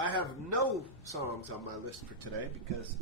I have no songs on my list for today because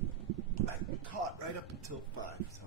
I caught right up until five. So,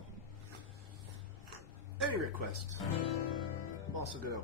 any requests? I'm also gonna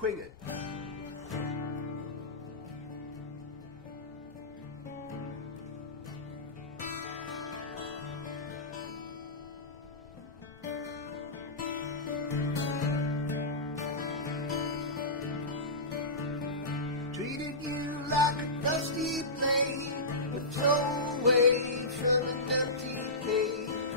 wing it.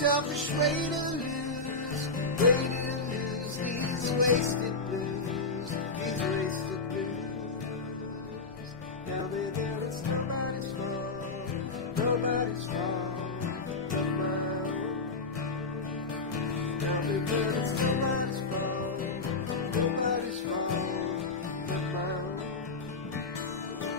Selfish way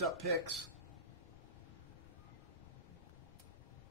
What's up, Pix?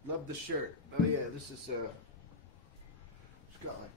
Love the shirt. Oh yeah, this is uh, it's got like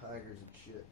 tigers and shit.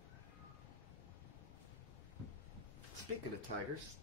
Speaking of tigers,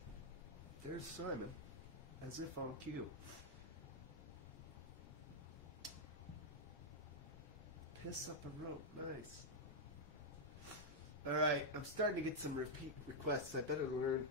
there's Simon, as if on cue. Piss up a rope, nice. All right, I'm starting to get some repeat requests. I better learn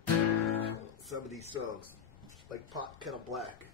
some of these songs, like Pot Kettle Black.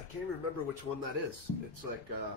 I can't even remember which one that is. It's like uh,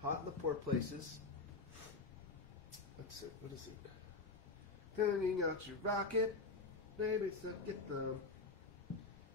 Hot in the Poor Places. What's it? What is it? Turning out your rocket, baby, so get them.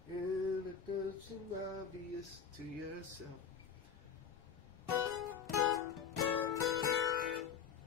And it doesn't obvious to yourself.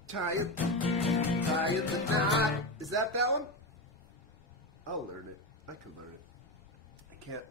Tired, tired the knot. Is that that one? I'll learn it. I can learn it. I can't,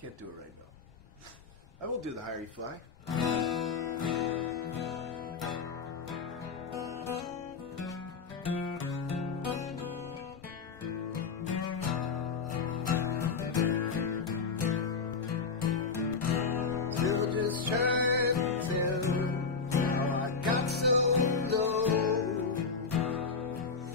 can't do it right now. I will do the higher you fly.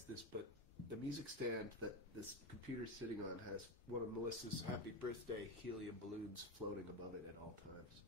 This, but the music stand that this computer's sitting on has one of Melissa's happy birthday helium balloons floating above it at all times.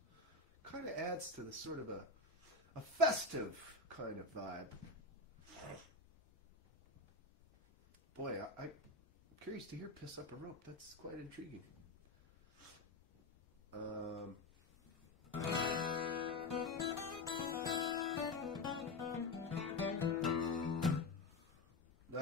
Kind of adds to the sort of a, a festive kind of vibe. Boy, I, I'm curious to hear Piss Up a Rope. That's quite intriguing. Um,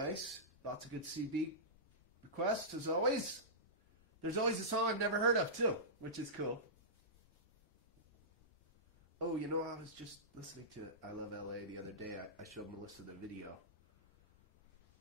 nice. Lots of good CB requests, as always. There's always a song I've never heard of, too, which is cool. Oh, you know, I was just listening to I Love LA the other day. I, I showed Melissa the video,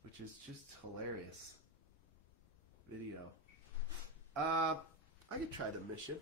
which is just hilarious. Video. Uh, I could try the mission.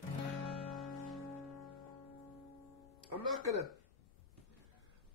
I'm not gonna.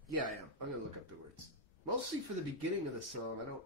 Yeah, I am. I'm gonna look up the words. Mostly for the beginning of the song. I don't.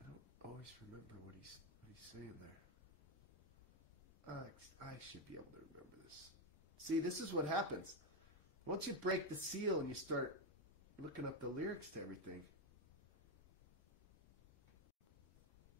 I don't always remember what he's what he's saying there. I I should be able to remember this. See, this is what happens. Once you break the seal and you start looking up the lyrics to everything,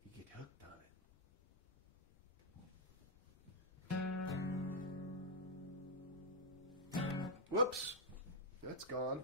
you get hooked Whoops, that's gone.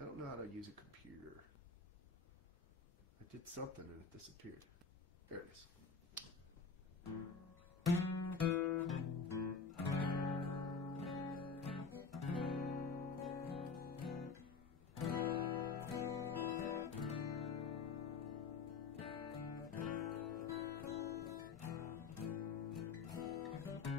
I don't know how to use a computer. I did something and it disappeared. There it is.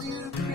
Do much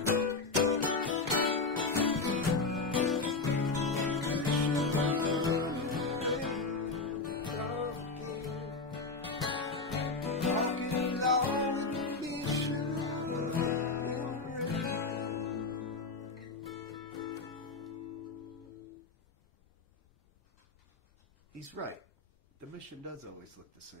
Does always look the same.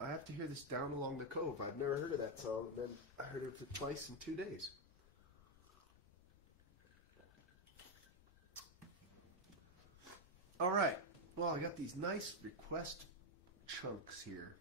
I have to hear this down along the cove. I've never heard of that song. Then I heard it twice in two days. All right. Well, I got these nice request chunks here,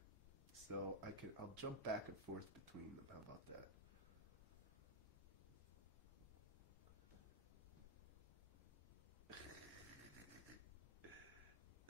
so I can I'll jump back and forth between them. How about that?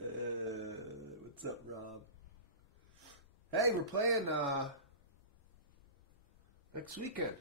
Uh, what's up, Rob? Hey, we're playing uh, next weekend.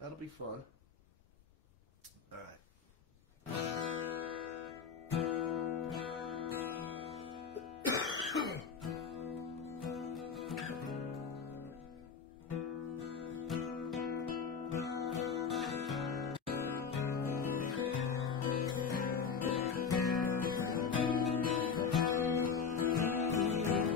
That'll be fun. All right.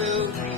Hallelujah.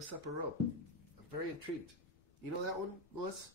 Up a Rope. I'm very intrigued. You know that one, Melissa?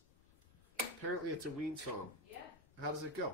Apparently it's a Ween song. Yeah. How does it go?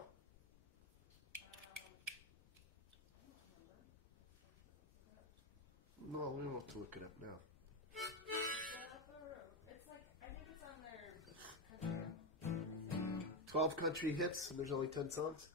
Um, no, we don't have to look it up now. It's like I think it's on their country. 12 country hits and there's only 10 songs?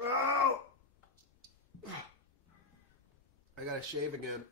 Oh! I gotta shave again.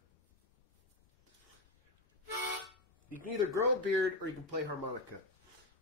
You can either grow a beard or you can play harmonica.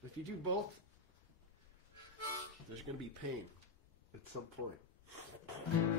If you do both, there's gonna be pain at some point.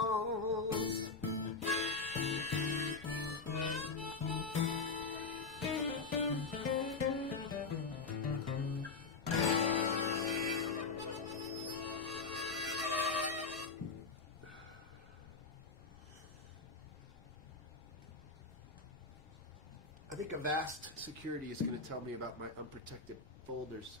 Avast Security is going to tell me about my unprotected folders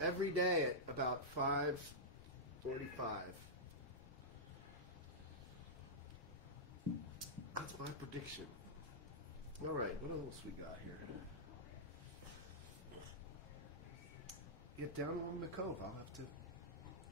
every day at about 5:45. That's my prediction. All right, what else we got here? Get down along the cove. I'll have to.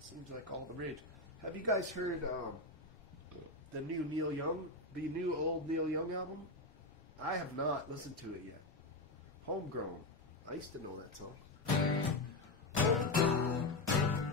Seems like all the rage. Have you guys heard um, the new Neil Young, the new old Neil Young album? I have not listened to it yet. Homegrown. I used to know that song.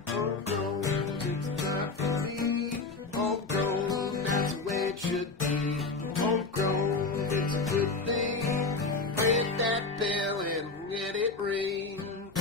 Homegrown, it's not for me. Homegrown, that's the way it should be. Homegrown, it's a good thing. Ring that bell and let it ring.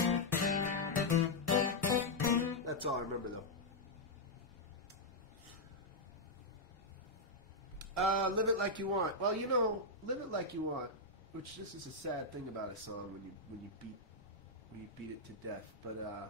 That's all I remember though. Uh, live it like you want. Well, you know, live it like you want. Which this is a sad thing about a song when you when you beat we beat it to death. But uh,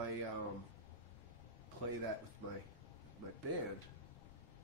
I um, play that with my my band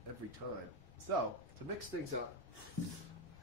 every time. So to mix things up,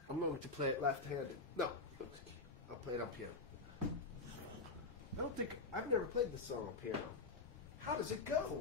I'm going to play it left-handed. No, I'll play it on piano. I don't think I've never played this song on piano. How does it go?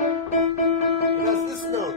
It has this note.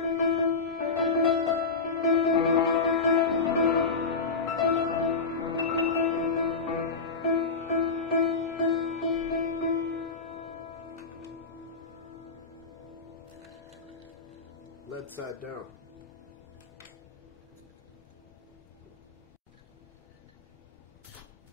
Left side down.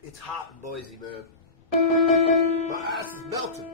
It's hot in Boise, man. My ass is melting.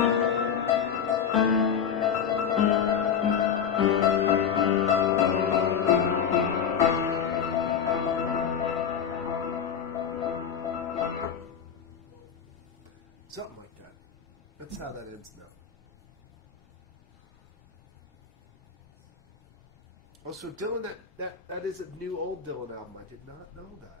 So Dylan, that, that, that is a new old Dylan album. I did not know that.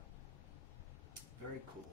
Very cool.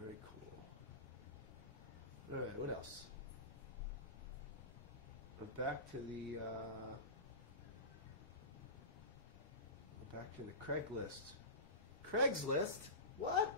Very cool. All right, what else? We're back to the uh, back to the Craigslist. Craigslist? What?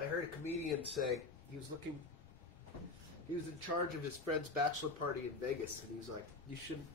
I heard a comedian say he was looking. He was in charge of his friend's bachelor party in Vegas, and he was like, "You shouldn't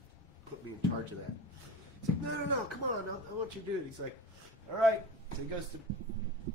put me in charge of that." He's like, "No, no, no, come on, I, I want you to do it." He's like, "All right." So he goes to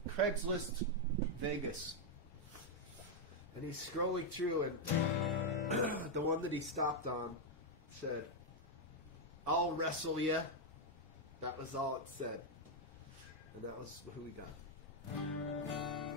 Craigslist Vegas, and he's scrolling through, and the one that he stopped on said, "I'll wrestle ya." That was all it said, and that was who we got.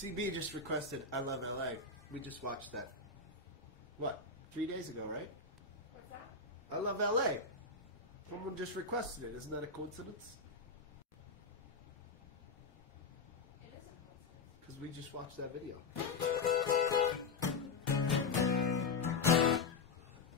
CB just requested I love LA. We just watched that. What? Three days ago, right? What's that? I love LA. Someone just requested it. Isn't that a coincidence? It is a coincidence. Because we just watched that video.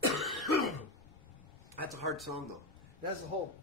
That's a hard song, though. That's a whole.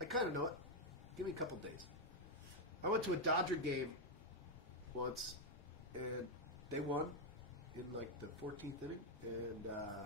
I kind of know it. Give me a couple days. I went to a Dodger game once, and they won in like the 14th inning, and uh,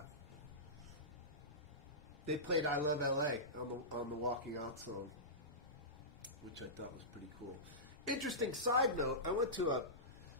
they played "I Love L.A." on the on the walking out song, which I thought was pretty cool. Interesting side note: I went to a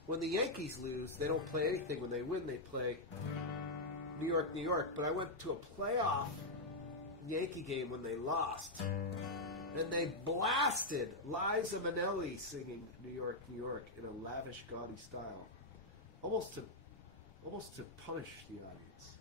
when the Yankees lose, they don't play anything. When they win, they play New York, New York. But I went to a playoff Yankee game when they lost. And they blasted Liza Minnelli singing "New York, New York" in a lavish, gaudy style, almost to, almost to punish the audience.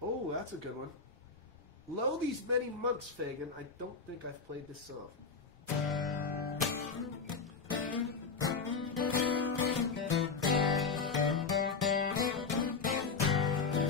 Oh, that's a good one. Lo these many months, Fagan. I don't think I've played this song.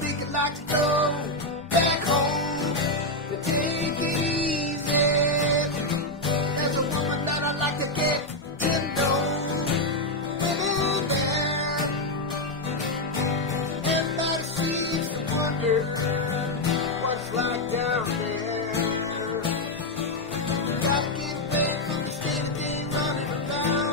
Think I'd like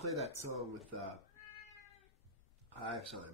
play that song with. Uh, Hi, Simon.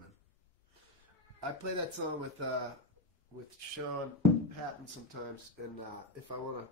I play that song with uh, with Sean Patton sometimes, and uh, if I want to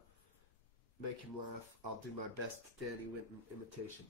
make him laugh, I'll do my best Danny Winton imitation,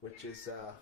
which is. Uh,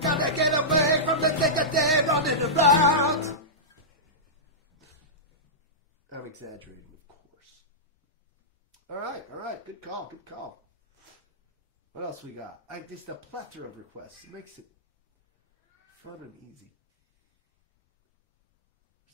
Gotta get away from the thick of day running around. I'm exaggerating. All right, all right, good call, good call. What else we got? I just a plethora of requests. It makes it fun and easy.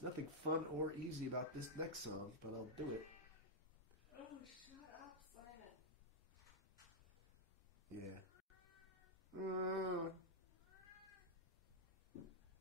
There's nothing fun or easy about this next song, but I'll do it. Oh, shut up, Simon. Yeah. Uh,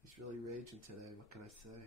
he's really raging today. What can I say?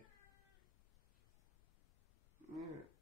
Yeah.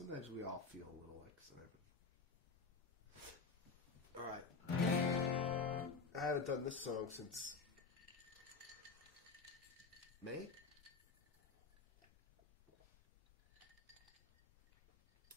Sometimes we all feel a little like. All right. I haven't done this song since May.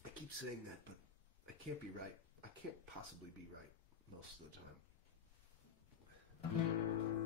I keep saying that, but I can't be right. I can't possibly be right most of the time.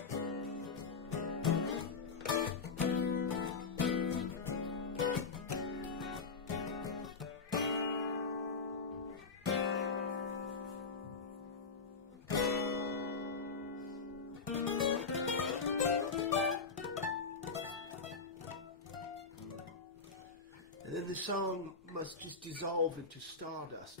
Song must just dissolve into stardust.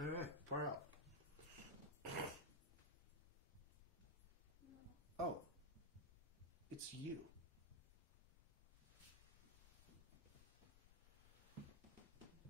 All right, far out. Oh, it's you.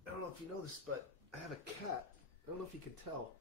I don't know if you know this, but I have a cat. I don't know if you can tell.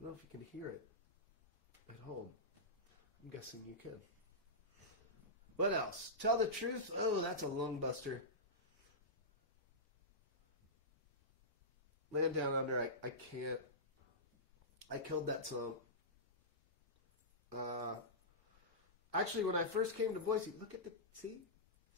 I don't know if you can hear it at home. I'm guessing you can. What else? Tell the truth? Oh, that's a lung buster. Land Down Under, I, I can't. I killed that song. Uh, actually, when I first came to Boise, look at the. See?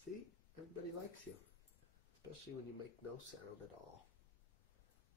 See? Everybody likes you. Especially when you make no sound at all.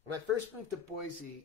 When I first moved to Boise,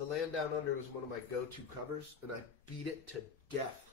the Land Down Under was one of my go-to covers, and I beat it to death.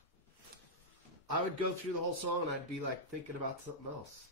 I would go through the whole song, and I'd be like thinking about something else.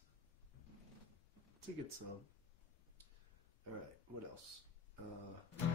It's a good song. All right, what else? Uh,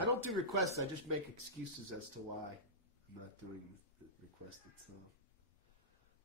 I don't do requests. I just make excuses as to why I'm not doing the requested song,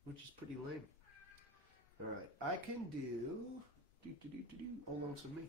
which is pretty lame. All right, I can do do do do do do. All Lonesome Me.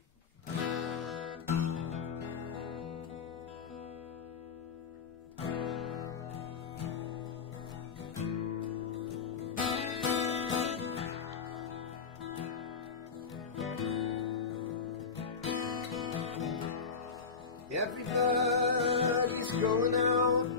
Everybody's going out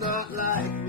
not like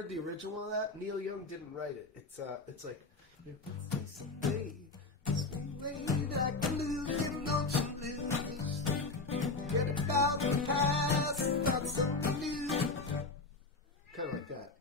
heard the original of that? Neil Young didn't write it. It's uh, it's like. Kind of like that.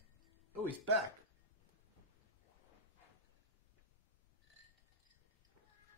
Oh, he's back.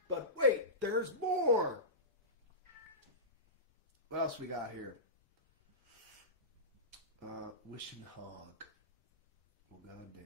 But wait, there's more. What else we got here? Uh, Wishing Hog. Well, goddamn.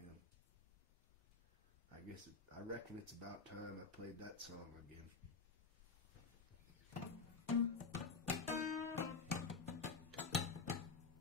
I guess it, I reckon it's about time I played that song again.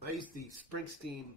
I used the Springsteen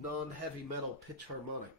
non-heavy metal pinch harmonic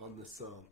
on this song,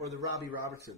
or the Robbie Robertson.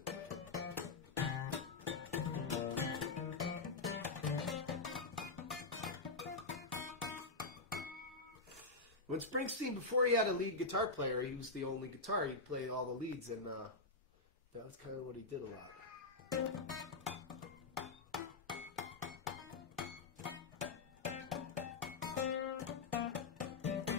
When Springsteen, before he had a lead guitar player, he was the only guitar. He played all the leads, and uh, that was kind of what he did a lot.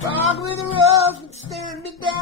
Fog with a rough and stand me down.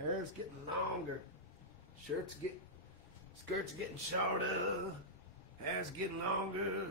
Hair's getting longer. Shirts get, skirts getting shorter. Hair's getting longer.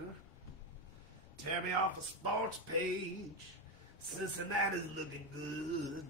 Tear me off a sports page. Cincinnati's looking good.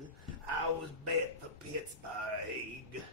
I was bet for Pittsburgh.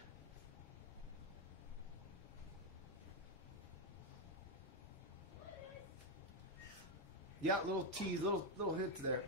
Yeah, little tease, little little hint there.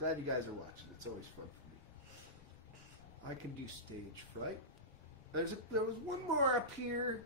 Glad you guys are watching. It's always fun for me. I can do stage fright. There's a, there was one more up here.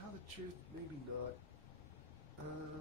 Tell the truth, maybe not. Uh,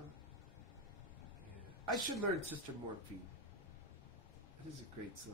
I should learn Sister Morphine. That is a great song.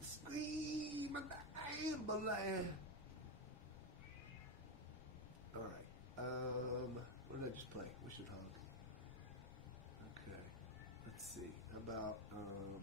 Scream and ambulance. All right. Um, what did I just play? We should. about um,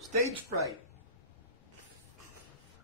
stage fright.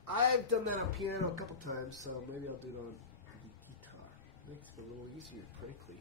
I've done that on piano a couple times, so maybe I'll do it on guitar. guitar. Makes it a little easier, frankly.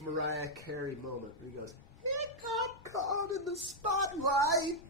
Mariah Carey moment. Where he goes, "I got caught in the spotlight."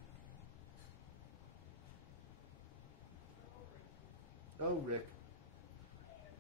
Oh, Rick,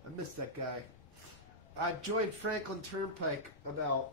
I miss that guy. I joined Franklin Turnpike about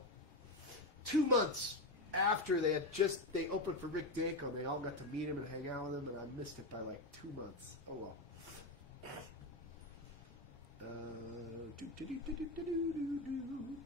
two months after they had just they opened for Rick Danko. They all got to meet him and hang out with him, and I missed it by like two months. Oh well. Uh, do, do, do, do, do, do, do, do, do.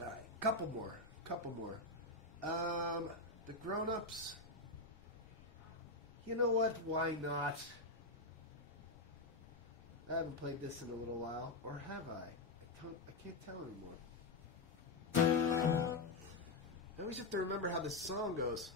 All right, couple more, couple more. Um, the grown-ups. You know what? Why not? I haven't played this in a little while, or have I? I, don't, I can't tell anymore. I always have to remember how this song goes.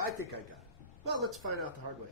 I think I got it. Well, let's find out the hard way.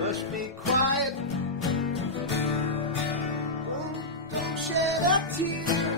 Must be quiet. Don't shed a tear.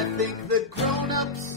I think the grown-ups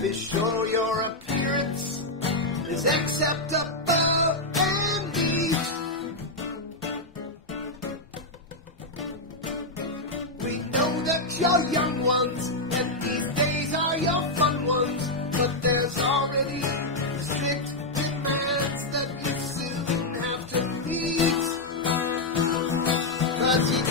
Be sure your appearance. Is acceptable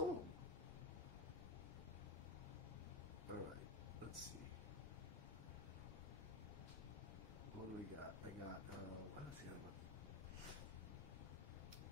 All right, let's see. What do we got? I got. Uh, what is the other one?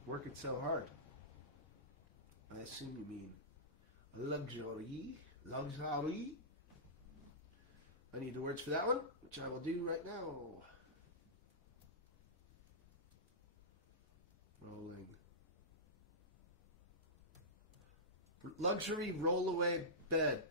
Working so hard. I assume you mean luxury. Luxury. I need the words for that one, which I will do right now. Rolling. Luxury rollaway bed.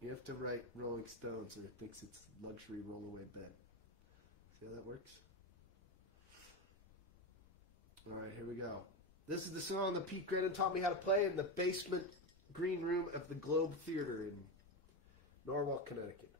You have to write Rolling Stones, or it thinks it's luxury rollaway bed. See how that works? All right, here we go. This is the song that Pete Grennan taught me how to play in the basement green room of the Globe Theater in Norwalk, Connecticut,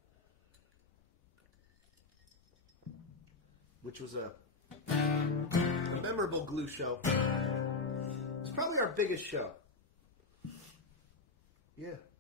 which was a, a memorable glue show. It's probably our biggest show. Yeah.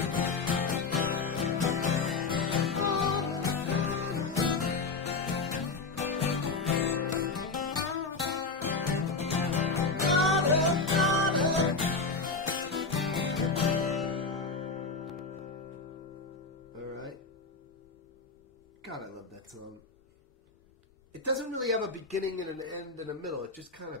beginning and an end and a middle. It just kind of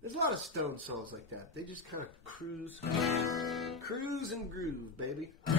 there's a lot of Stone songs like that. They just kind of cruise, cruise and groove, baby. All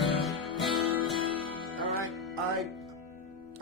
right, I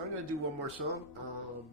I'm gonna do one more song. Um,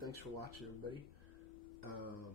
thanks for watching, everybody. Um,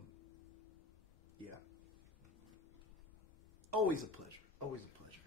yeah, always a pleasure. Always a pleasure.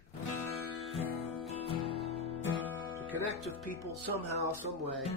To connect with people somehow, some way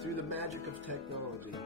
through the magic of technology.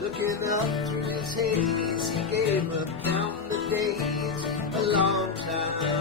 Looking up through his haze, he gave up down the days a long time.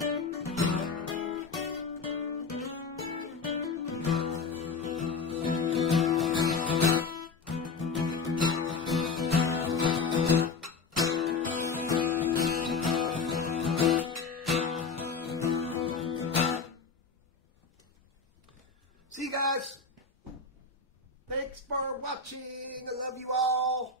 Watching. I love you all.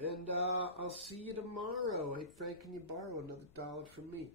And uh, I'll see you tomorrow. Hey, Frank, can you borrow another dollar from me?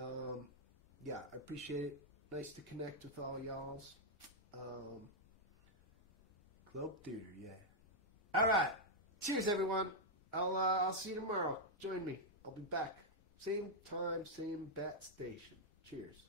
Um, yeah, I appreciate it. Nice to connect with all y'all's. Um, Globe Theater, yeah. All right. Cheers, everyone. I'll uh, I'll see you tomorrow. Join me. I'll be back. Same time, same bat station. Cheers.